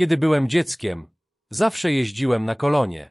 Kiedy byłem dzieckiem, zawsze jeździłem na kolonie.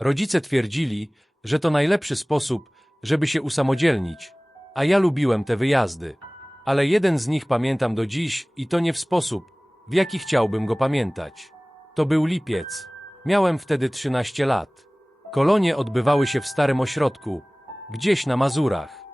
Rodzice twierdzili, że to najlepszy sposób, żeby się usamodzielnić, a ja lubiłem te wyjazdy. Ale jeden z nich pamiętam do dziś i to nie w sposób, w jaki chciałbym go pamiętać. To był lipiec. Miałem wtedy 13 lat. Kolonie odbywały się w starym ośrodku, gdzieś na Mazurach.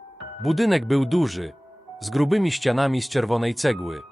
Budynek był duży, z grubymi ścianami z czerwonej cegły.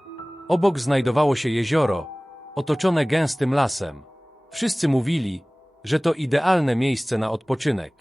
Obok znajdowało się jezioro, otoczone gęstym lasem. Wszyscy mówili, że to idealne miejsce na odpoczynek.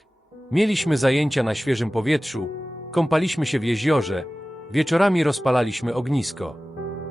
Mieliśmy zajęcia na świeżym powietrzu, kąpaliśmy się w jeziorze, wieczorami rozpalaliśmy ognisko.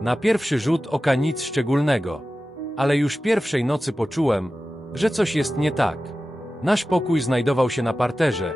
Na pierwszy rzut oka nic szczególnego, ale już pierwszej nocy poczułem, że coś jest nie tak. Nasz pokój znajdował się na parterze,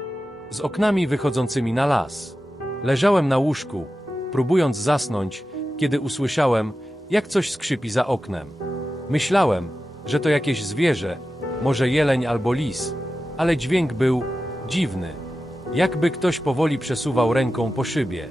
z oknami wychodzącymi na las. Leżałem na łóżku, próbując zasnąć, kiedy usłyszałem, jak coś skrzypi za oknem. Myślałem, że to jakieś zwierzę, może jeleń albo lis, ale dźwięk był dziwny, jakby ktoś powoli przesuwał ręką po szybie.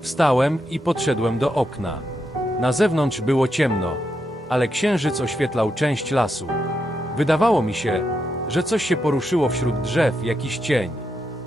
Wstałem i podszedłem do okna. Na zewnątrz było ciemno, ale księżyc oświetlał część lasu. Wydawało mi się, że coś się poruszyło wśród drzew, jakiś cień.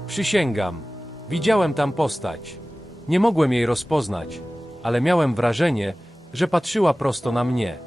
Przysięgam, widziałem tam postać. Nie mogłem jej rozpoznać, ale miałem wrażenie, że patrzyła prosto na mnie.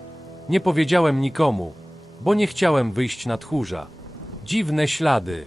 Nie powiedziałem nikomu, bo nie chciałem wyjść na tchórza. Dziwne ślady.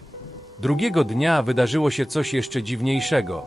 Drugiego dnia wydarzyło się coś jeszcze dziwniejszego.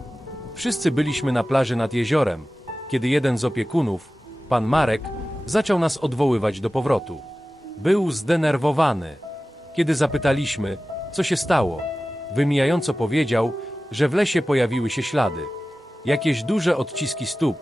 Wszyscy byliśmy na plaży nad jeziorem, kiedy jeden z opiekunów, pan Marek, zaczął nas odwoływać do powrotu. Był zdenerwowany. Kiedy zapytaliśmy, co się stało, wymijająco powiedział, że w lesie pojawiły się ślady. Jakieś duże odciski stóp,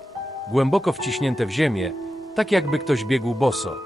głęboko wciśnięte w ziemię, tak jakby ktoś biegł boso.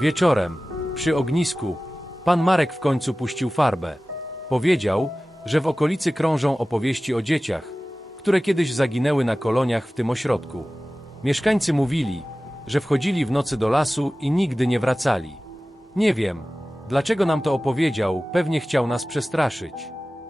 Wieczorem, przy ognisku, pan Marek w końcu puścił farbę. Powiedział, że w okolicy krążą opowieści o dzieciach, które kiedyś zaginęły na koloniach w tym ośrodku. Mieszkańcy mówili, że wchodzili w nocy do lasu i nigdy nie wracali. Nie wiem, dlaczego nam to opowiedział, pewnie chciał nas przestraszyć.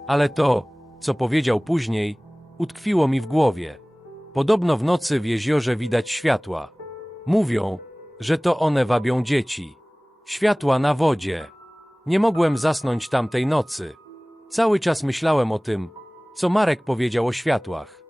Ale to, co powiedział później, utkwiło mi w głowie. Podobno w nocy w jeziorze widać światła. Mówią, że to one wabią dzieci. Światła na wodzie. Nie mogłem zasnąć tamtej nocy. Cały czas myślałem o tym, co Marek powiedział o światłach.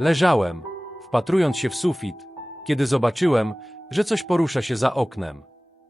Leżałem, wpatrując się w sufit, kiedy zobaczyłem, że coś porusza się za oknem.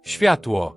Światło.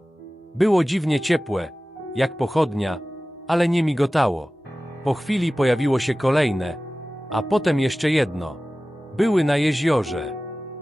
Było dziwnie ciepłe, jak pochodnia, ale nie migotało. Po chwili pojawiło się kolejne, a potem jeszcze jedno. Były na jeziorze.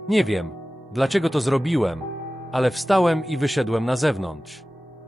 Nie wiem, dlaczego to zrobiłem, ale wstałem i wyszedłem na zewnątrz.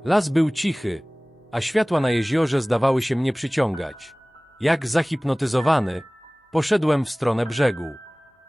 Las był cichy, a światła na jeziorze zdawały się mnie przyciągać. Jak zahipnotyzowany, poszedłem w stronę brzegu.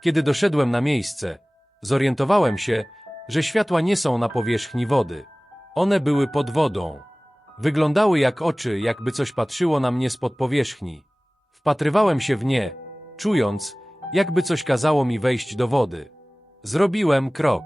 Kiedy doszedłem na miejsce, zorientowałem się, że światła nie są na powierzchni wody. One były pod wodą. Wyglądały jak oczy, jakby coś patrzyło na mnie spod powierzchni. Wpatrywałem się w nie, czując, jakby coś kazało mi wejść do wody. Zrobiłem krok.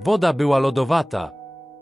Woda była lodowata,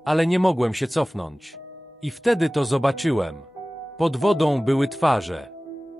ale nie mogłem się cofnąć. I wtedy to zobaczyłem. Pod wodą były twarze.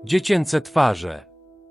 Dziecięce twarze.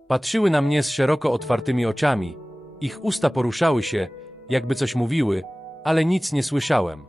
Patrzyły na mnie z szeroko otwartymi oczami. Ich usta poruszały się, jakby coś mówiły, ale nic nie słyszałem.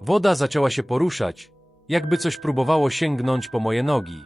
Woda zaczęła się poruszać, jakby coś próbowało sięgnąć po moje nogi.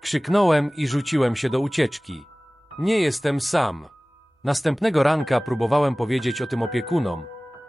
Krzyknąłem i rzuciłem się do ucieczki. Nie jestem sam. Następnego ranka próbowałem powiedzieć o tym opiekunom,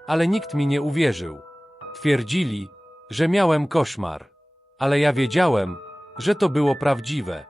ale nikt mi nie uwierzył. Twierdzili, że miałem koszmar. Ale ja wiedziałem, że to było prawdziwe.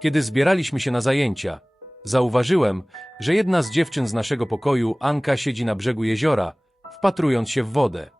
Kiedy zbieraliśmy się na zajęcia, zauważyłem, że jedna z dziewczyn z naszego pokoju, Anka, siedzi na brzegu jeziora, wpatrując się w wodę.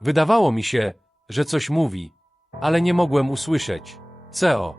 Wydawało mi się, że coś mówi, ale nie mogłem usłyszeć. Ceo.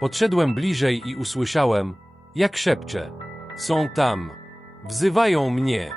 Podszedłem bliżej i usłyszałem, jak szepcze. Są tam. Wzywają mnie.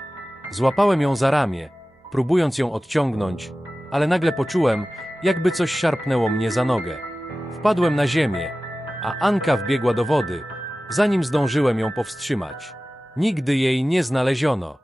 Złapałem ją za ramię, próbując ją odciągnąć, ale nagle poczułem, jakby coś szarpnęło mnie za nogę. Wpadłem na ziemię, a Anka wbiegła do wody, zanim zdążyłem ją powstrzymać. Nigdy jej nie znaleziono.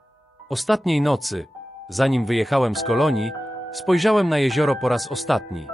Ostatniej nocy, zanim wyjechałem z kolonii, spojrzałem na jezioro po raz ostatni.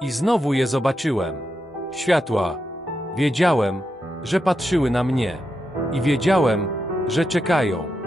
I znowu je zobaczyłem. Światła. Wiedziałem, że patrzyły na mnie. I wiedziałem, że czekają.